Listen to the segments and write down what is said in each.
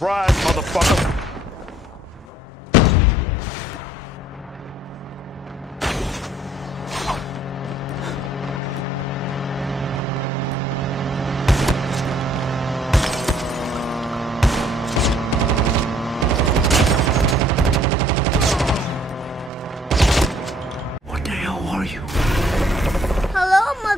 Surprise, motherfucker!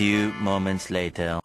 Few moments later.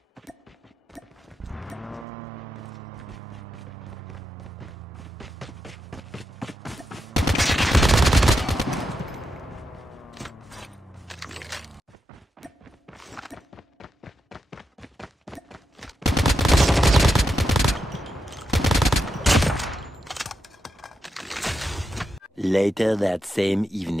Later that same evening.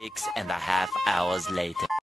Six and a half later.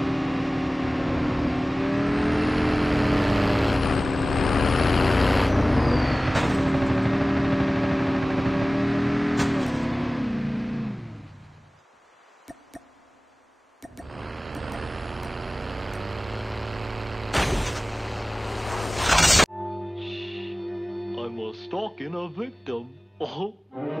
A stalking a victim. Oh.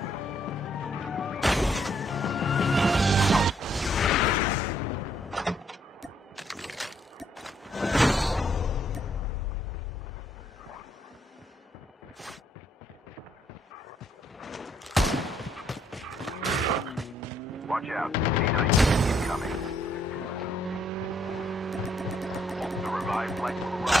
The revived flight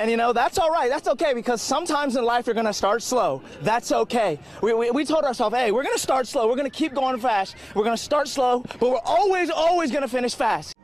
And you know, that's all right. That's okay because sometimes in life you're going to start slow. That's okay. We, we, we told ourselves, hey, we're going to start slow. We're going to keep going fast. We're going to start slow, but we're always, always going to finish fast.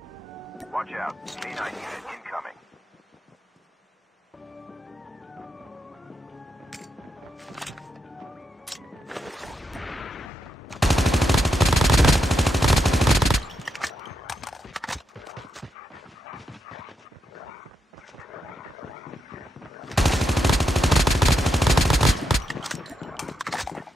Watch out. K9 unit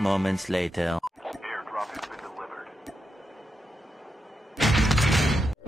moments later.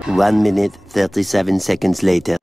One minute, 37 seconds later.